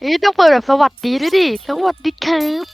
เอ้ยต้องเปิดแบบสวัสดีด้วยดิ สวัสดีครับ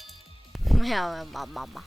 ไม่เอามามามา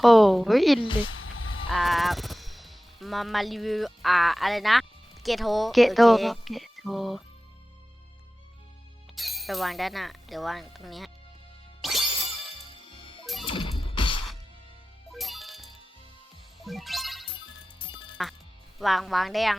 โอ้ยอินเลย อ่า มา มารีวิว อ่า อะไรนะ เกโทเกะโตโอเคเกะโตไปวางด้านหน้า เดี๋ยววางตรงนี้ให้อะวางวางได้ยัง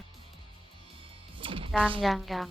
ยังยังยัง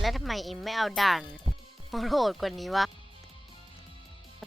แล้วทำไมเอ็มไม่เอาด่านโหดกว่านี้วะ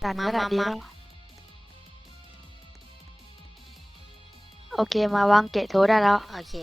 ดันมาก็ได้มาดีมาแล้วโอเคมาวางเกะโตได้แล้ว โอเค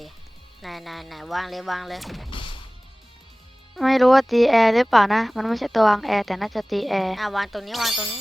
ไหนไหนไหนวางเลยวางเลย ไม่รู้ว่าตีแอร์หรือเปล่านะ มันไม่ใช่ตัววางแอร์แต่น่าจะตีแอร์อะวางตรงนี้วางตรงนี้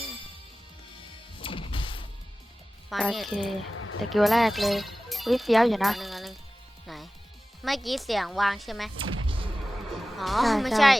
วางโอนี่เคตะกิ้วแรกเลยวิเฟี้ยวอยู่นะอันหนึ่งอันหนึ่งไหน เมื่อกี้เสียงวางใช่ไหม อ๋อใช่ไม่ใช่ ใช่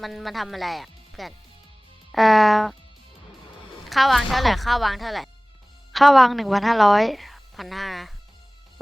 มันมันทำอะไรอะเพื่อนเอ่อค่าวางเท่าไหร่ค่าวางเท่าไหร่ค่าวางหนึ่งพันห้าร้อยพันห้า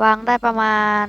วางได้ประมาณ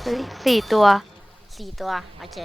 เฮ้ยสี่ตัวสี่ตัวโอเค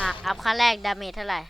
อะอัพขั้นแรกดาเมจเท่าไหร่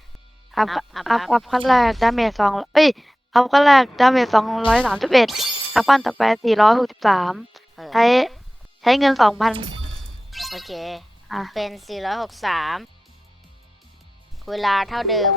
อัพอัพอัพ อัพอัพขั้นแรกดาเมจสองเอ้ยอัพขั้นแรกดาเมจสองร้อยสามสิบเอ็ดอัพขั้นต่อไปสี่ร้อยหกสิบสามเออใช้ ใช้เงินสองพัน โอเค อะ เป็น 463 เวลาเท่าเดิม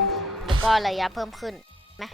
แล้วก็ระยะเพิ่มขึ้นไหม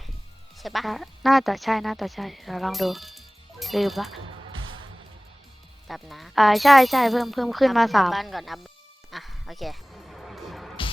ใช่ปะน่าจะใช่ น่าจะใช่เราลองดู ลืมละตับนะอ่า ใช่ใช่เพิ่มเพิ่มขึ้นมาอัพสามบ้านก่อนอัพอะ โอเค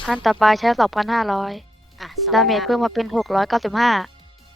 ขั้นต่อไปใช้สองพันห้าร้อยอะสองดาเมจพันห้เพิ่มมาเป็นหกร้อยเก้าสิบห้า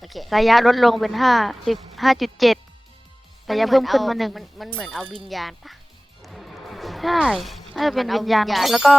โอเค ระยะลดลงเป็นห้าสิบห้าจุดเจ็ด ระยะเพิ่มขึ้นมาหนึ่งมันมันเหมือนเอาวิญญาณปะใช่น่าจะเป็นมันเอาวิญญาณวิญญาณแล้วก็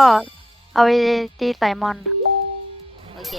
เอาไปตีใส่มอนโอเค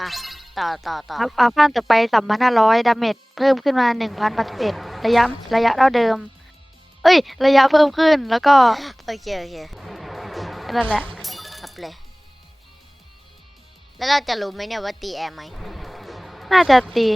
อะต่อต่อต่ออัพอัพขั้นต่อไปสามพันห้าร้อยดาเมจเพิ่มขึ้นมาหนึ่งพันแปดสิบเอ็ดระยะระยะเท่าเดิม เอ้ย ระยะเพิ่มขึ้นแล้วก็ โอเค โอเคนั่นแหละอัพเลย แล้วเราจะรู้ไหมเนี่ยว่าตีแอร์ไหม น่าจะตี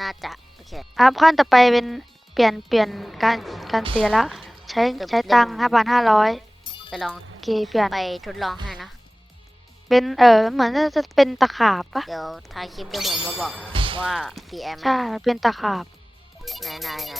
น่าจะโอเคอัพขั้นต่อไปเป็นเปลี่ยนเปลี่ยนการการเตียแล้วใช้เดี๋ยวใช้ตังค์เดี๋ห้ายวพันห้าร้อยไปลองโอเคเปลี่ยนไปทดลองให้นะ เป็นเออเหมือนจะเป็นตะขาบปะเดี๋ยวท้ายคลิปเดี๋ยวผมมาบอกว่าตีแอร์ไหมใช่มันเป็นตะขาบไหนไหนไหน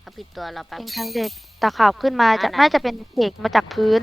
เอาผิดตัวเราแป๊บเป็นครั้งเด็กตะขาบขึ้นมาจากอันไหนน่าจะเป็นเด็กมาจากพื้น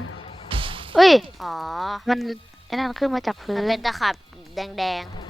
เอ้ยอ๋อมันไอ้นั่นขึ้นมาจากพื้มันนเป็นตะขับแดงๆ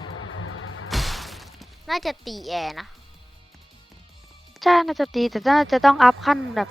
น่าจะตีแอร์นะ ใช่น่าจะตีแต่น่าจะต้องอัพขั้นแบบ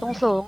สูงสูง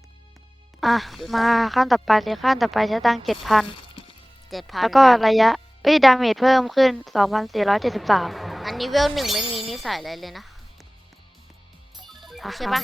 ๆอะ มาขั้นต่อไปเลยขั้นต่อไปใช้ตังเจ็ดพันเจ็ดพันแล้วก็ระยะเอ้ยดาเมจเพิ่มขึ้นสองพันสี่ร้อยเจ็ดสิบสามอันนี้เวลหนึ่งไม่มีนิสัยอะไรเลยนะใช่ปะ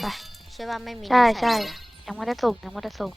ใช่ว่าไม่มีนิใช่สัยใช่เลยนะยังไม่ได้ส่งยังไม่ได้ส่ง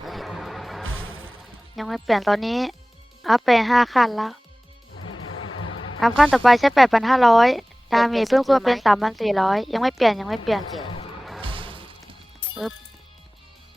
โอเคยังไม่เปลี่ยนตอนนี้อัพไปห้าขั้นแล้ว อัพขั้นต่อไปใช้แปดพันห้าร้อยดาเมจเพิ่มขึ้นมาเป็นสามพันสี่ร้อยยังไม่เปลี่ยนยังไม่เปลี่ยนโอเค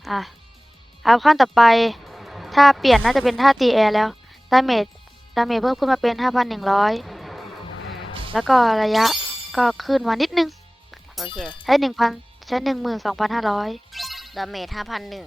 อะอัพขั้นต่อไป ถ้าเปลี่ยนน่าจะเป็นท่าตีแอร์แล้วดาเมจดาเมจเพิ่มขึ้นมาเป็นห้าพันหนึ่งร้อยอืมแล้วก็ระยะก็ขึ้นมานิดนึงโอเคใช้หนึ่งพันใช้หนึ่งหมื่นสองพันห้าร้อยดาเมจห้าพันหนึ่ง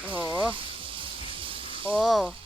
โอ้โหโอ้กี่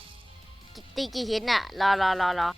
ตีกี่ฮิตน่ะรอรอรอรอ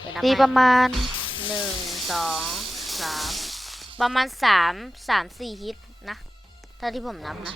เดี๋ยวนับตีให้ ประมาณ หนึ่งสองสามประมาณสามสามสี่ฮิตนะเท่าที่ผมนับนะ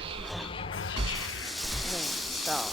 หนึ่งสอง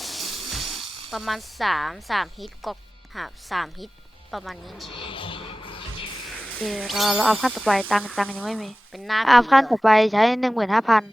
ประมาณสามสามฮิตก็หาสามฮิตประมาณนี้โอเครอเราอัพขั้นต่อไปตังค์ตังค์ยังไม่มีเป็นหน้าอัพผีขั้นเหรต่อไปใช้หนึ่งหมื่นห้าพัน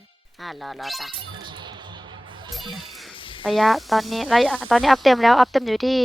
อ่ารอรอตังค์ ระยะตอนนี้ระยะตอนนี้อัพเต็มแล้ว อัพเต็มอยู่ที่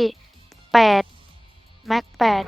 แปดแม็กแปด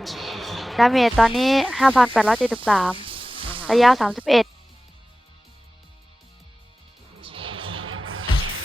ดาเมจตอนนี้ห้าพันแปดร้อยเจ็ดสิบสามอ่าฮะระยะสามสิบเอ็ด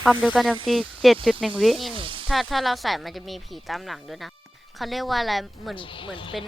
ความเร็วการโจมตีเจ็ดจุดหนึ่งวินี่นี่ถ้าถ้าเราใส่มันจะมีผีตามหลังด้วยนะเขาเรียกว่าอะไรเหมือนเหมือนเป็น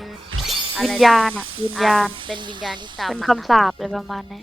อะไรวิญนะญาณอะวิญญาณ อ่เป็นวิญญาณที่ตามเป็นหลังคำสาปอะไรประมาณนี้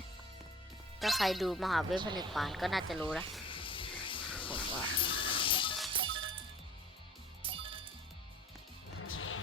ถ้าใครดูมหาเวทผนึกปานก็น่าจะรู้นะ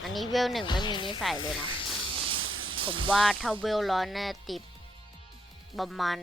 นนี้เวลหนึ่งไม่มีนิสัยเลยนะ ผมว่าถ้าเวลร้อยน่าจะติดประมาณ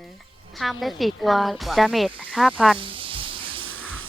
ห้าหได้มื่นสี่ตัวห้าหมื่นกว่าดาเมจห้าพัน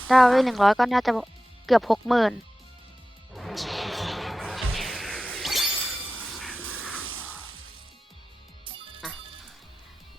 ถ้าเอาไว้หนึ่งร้อยก็น่าจะเกือบหกหมื่น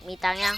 มีตังค์ยัง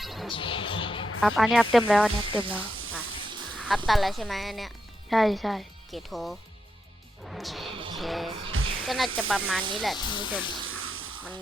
ครับอันนี้อัพเต็มแล้วอันนี้อัพเต็มแล้ว อัพตันแล้วใช่ไหมอันเนี้ยใช่ใช่เกตโทโอเค็น่าจะประมาณนี้แหละท่านผู้ชม มัน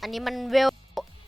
อันนี้มันเวล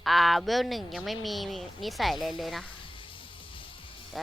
อ่า เวลหนึ่งยังไม่มีนิสัยเลยเลยนะแต่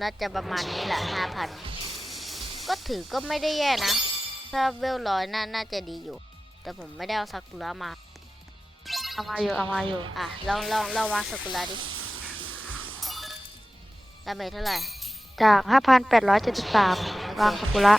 น่าจะประมาณนี้แหละห้าพัน ก็ถือก็ไม่ได้แย่นะ ถ้าเวลร้อยน่าน่าจะดีอยู่ แต่ผมไม่ได้เอาซากุระมา เอามาอยู่เอามาอยู่ อะ ลองลองลองวางสกุลาดิดาเมจเท่าไหร่ จาก 5,873 วางสกุระ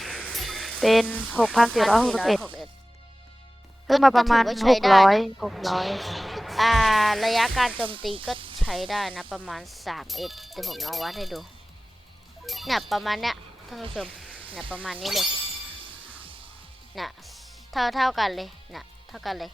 เป็นหกพันสี่ร้อยหกสิบเอ็ด1461เพิ่มมาประมาณก็ถือว่าหใช้กได้ร้อยนะหกร้อยอ่าระยะการโจมตีก็ใช้ได้นะประมาณ3เอ็ดเดี๋ยวผมลองวัดให้ดูเนี่ยประมาณเนี้ยท่านผู้ชมเนี่ยประมาณนี้เลยเนี่ยเท่าเท่ากันเลยเนี่ยเท่ากันเลย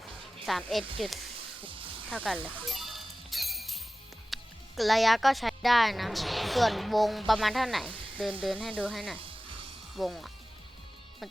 3เอ็ดจุดเท่ากันเลย ระยะก็ใช้ได้นะ ส่วนวงประมาณเท่าไหร่เดินเดินให้ดูให้หน่อยวงอะมัน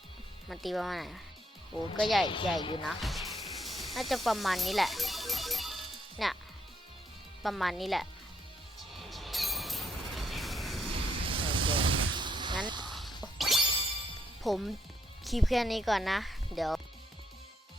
มันตีประมาณไหนโอ้ก็ใหญ่ใหญ่อยู่นะ น่าจะประมาณนี้แหละ เนี่ย ประมาณนี้แหละงั้น ผมคลิปแค่นี้ก่อนนะ เดี๋ยว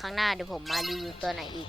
ข้างหน้าเดี๋ยวผมมารีวิวตัวไหนอีก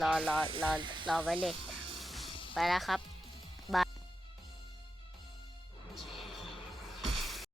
รอรอรอรอไว้เลย ไปแล้วครับ